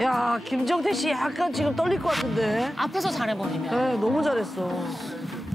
야 김정태 씨 약간 지금 떨릴 것 같은데. 앞에서 잘해버리면. 네, 너무 잘했어.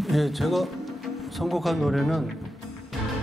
예, 제가 선곡한 노래는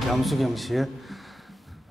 양수경 씨의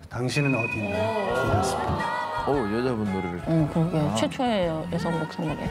당신은 어디 있나요? 준비했습니다. 어 여자분 노래를. 응, 그러게. 최초의 여- 여성곡 선곡에.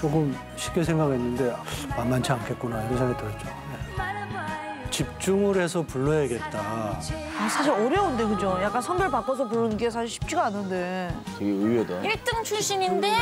조금 쉽게 생각했는데 만만치 않겠구나 이런 생각이 들었죠. 예. 집중을 해서 불러야겠다. 아, 사실 어려운데 그죠? 약간 성별 바꿔서 부르는 게 사실 쉽지가 않은데. 되게 의외다. 1등 출신인데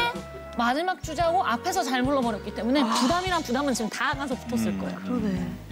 마지막 주자고 앞에서 잘 불러버렸기 때문에 부담이랑 부담은 지금 다 가서 붙었을 거예요. 그러네.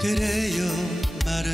그래요 말을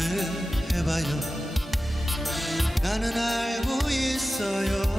해봐요 나는 알고 있어요.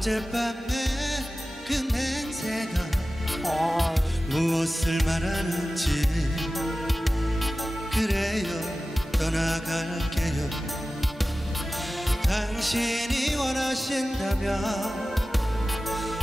어젯밤에 그 냄새가 무엇을 말하는지 그래요. 떠나갈게요. 당신이 원하신다면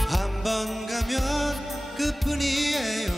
한 번 가면 끝뿐이에요.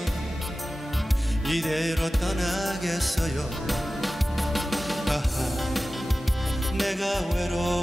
이대로 떠나겠어요. 아하, 내가 외로울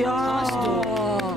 이야.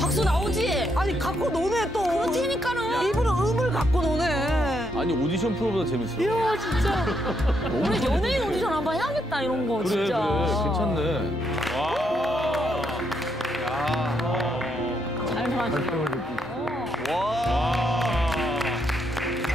박수 나오지? 아니 갖고 노네 또. 그렇다니까는. 이분은 음을 갖고 노네. 아니 오디션 프로보다 재밌어. 이야, 진짜. 우리 연예인 오디션 한번 해야겠다, 이런 거, 그래 진짜. 그래 괜찮네.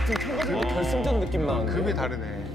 잘 들어가시네. 결승전 느낌 나는데. 급이 다르네.